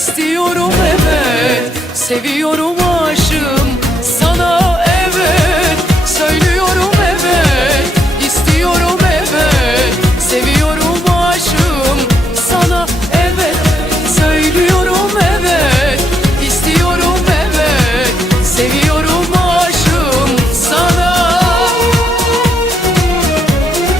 istiyorum evet. Seviyorum aşığım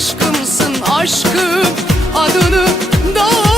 aşkımsın aşkım Adını dağlara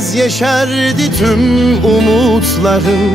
görmez yeşerdi tüm umutlarım.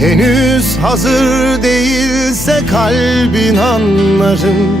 Henüz hazır değilse kalbin anlarım.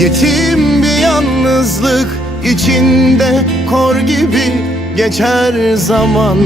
Yetim bir yalnızlık içinde kor gibi geçer zaman.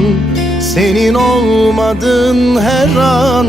Senin olmadığın her an.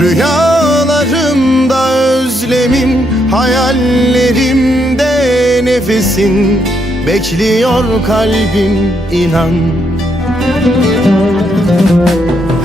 Rüyalarımda özlemim, hayallerimde nefesin Bekliyor kalbim inan.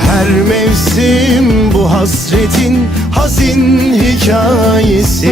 Her mevsim bu hasretin hazin hikayesi.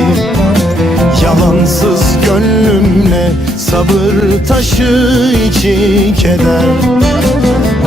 Yalansız gönlümle sabır taşı içi keder.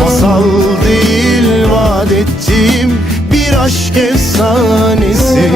Masal değil vaat ettiğim bir aşk efsanesi.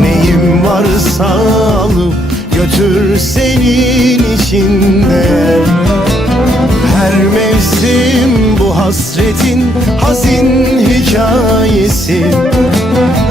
Neyim varsa alıp götür senin içinde. Her mevsim bu hasretin hazin hikayesi.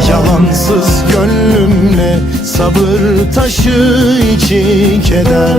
Yalansız gönlümle sabır taşı içi keder.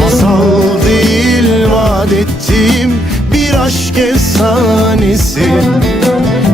Masal değil vaat ettiğim bir aşk efsanesi.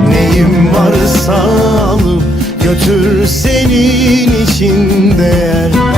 Neyim varsa alıp götür senin için değer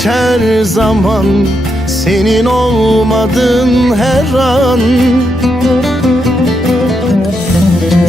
geçer zaman Senin olmadığın her an.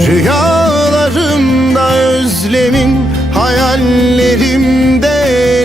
Rüyalarımda özlemin Hayallerimde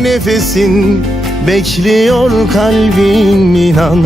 nefesin Bekliyor kalbim inan.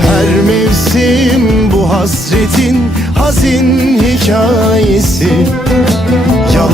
Her mevsim bu hasret hasretin hazin hikayesi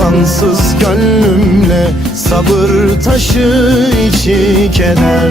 Yalansız gönlümle sabır taşı içi keder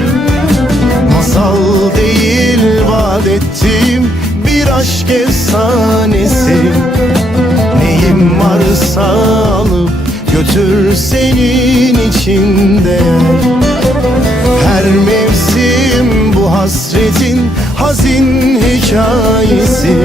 Masal değil vaat ettiğim bir aşk efsanesi. Neyim varsa alıp götür senin içinde. Her mevsim bu hasretin hazin hikayesi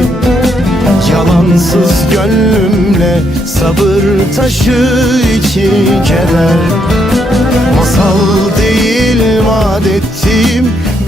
Yalansız gönlümle sabır taşı içi keder. Masal değil vaat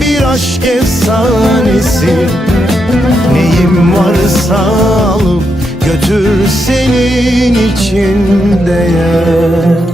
bir aşk efsanesi. Neyim varsa alıp götür senin için değer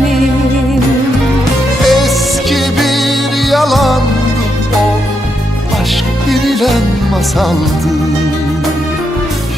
Denilen masaldı.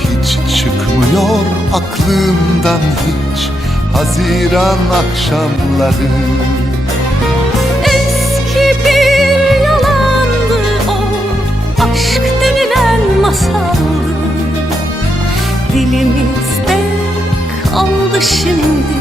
Hiç çıkmıyor aklımdan hiç Haziran akşamları. Eski bir yalandı o Aşk denilen masaldı. Dilimizde kaldı şimdi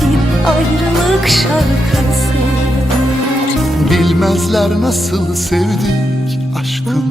Bir ayrılık şarkısı. Bilmezler nasıl sevdik aşkım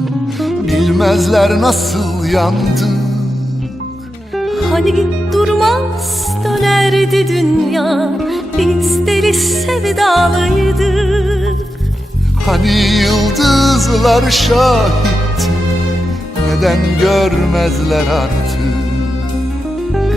Bilmezler nasıl yandık. Hani durmaz dönerdi dünya Biz deli sevdalıydık. Hani yıldızlar şahitti Neden görmezler artık?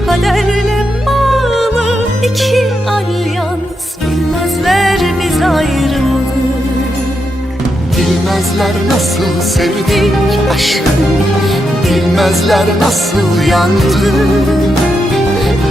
Kaderle bağlı iki alyans Bilmezler biz ayrıldık Bilmezler nasıl sevdik Dik aşkım Bilmezler nasıl yandık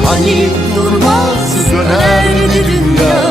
Hani durmaz dönerdi dünya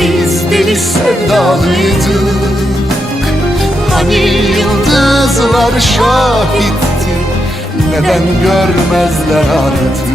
Biz deli sevdalıydık. Hani yıldızlar şahitti Neden görmezler artık?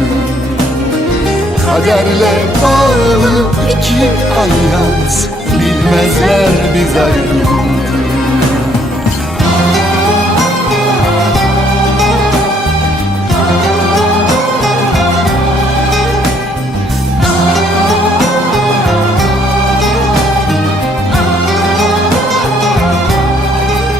Kaderle bağlı iki alyans Bilmezler biz ayrıldık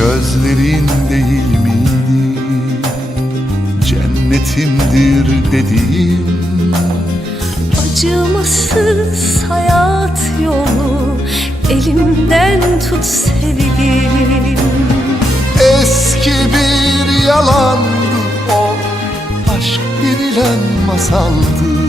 Gözlerin değil miydi? Cennetimdir dediğim. Acımasız hayat yolu Elimden tut sevgilim. Eski bir yalandı o Aşk denilen masaldı.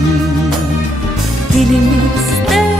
Dilimizde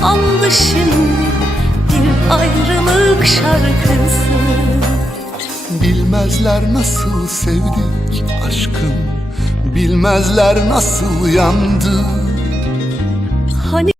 kaldı şimdi ayrılık şarkısı. Bilmezler nasıl sevdik aşkım Bilmezler nasıl yandık. Hani